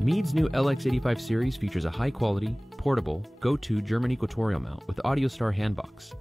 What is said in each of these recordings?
Meade's new LX85 series features a high quality, portable, go to German equatorial mount with AudioStar handbox.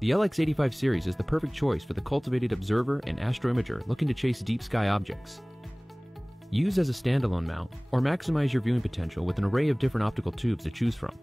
The LX85 series is the perfect choice for the cultivated observer and astroimager looking to chase deep sky objects. Use as a standalone mount or maximize your viewing potential with an array of different optical tubes to choose from.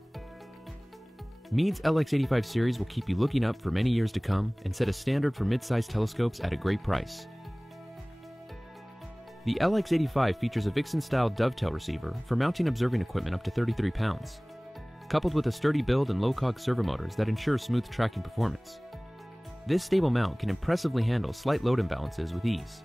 Meade's LX85 series will keep you looking up for many years to come and set a standard for mid-sized telescopes at a great price. The LX85 features a Vixen-style dovetail receiver for mounting observing equipment up to 33 pounds, coupled with a sturdy build and low-cog servo motors that ensure smooth tracking performance. This stable mount can impressively handle slight load imbalances with ease.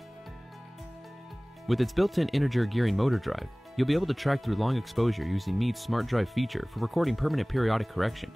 With its built-in integer gearing motor drive, you'll be able to track through long exposure using Meade's Smart Drive feature for recording permanent periodic correction.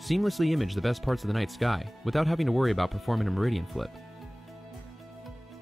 Seamlessly image the best parts of the night sky without having to worry about performing a meridian flip.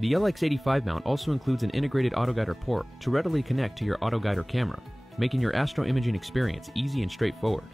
The LX85 mount also includes an integrated AutoGuider port to readily connect to your AutoGuider camera, making your astro imaging experience easy and straightforward.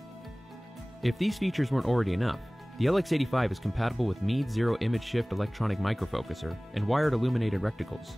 If these features weren't already enough, the LX85 is compatible with Meade Zero Image Shift electronic microfocuser and wired illuminated reticles.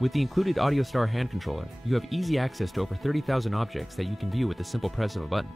With the included AudioStar hand controller, you have easy access to over 30,000 objects that you can view with the simple press of a button.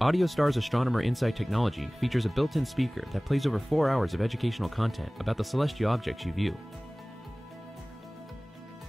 AudioStar's Astronomer Inside technology features a built-in speaker that plays over 4 hours of educational content about the celestial objects you view.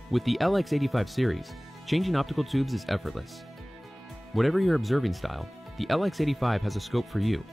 With the LX85 series, changing optical tubes is effortless. Whatever your observing style, the LX85 has a scope for you.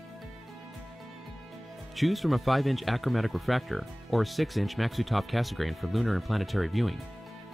Choose from a 5-inch achromatic refractor or a 6-inch Maksutov Cassegrain for lunar and planetary viewing,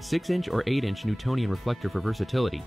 6-inch or 8-inch Newtonian reflector for versatility,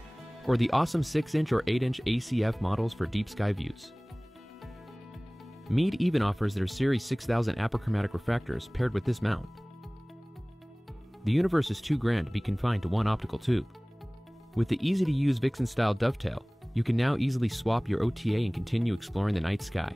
or the awesome 6-inch or 8-inch ACF models for deep sky views. Meade even offers their Series 6000 apochromatic refractors paired with this mount. The universe is too grand to be confined to one optical tube. With the easy-to-use Vixen-style dovetail, you can now easily swap your OTA and continue exploring the night sky.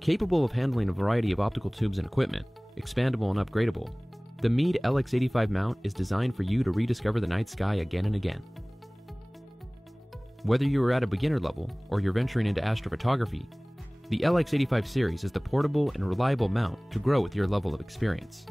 Capable of handling a variety of optical tubes and equipment, expandable and upgradable, the Meade LX85 mount is designed for you to rediscover the night sky again and again. Whether you are at a beginner level or you're venturing into astrophotography, the LX85 series is the portable and reliable mount to grow with your level of experience.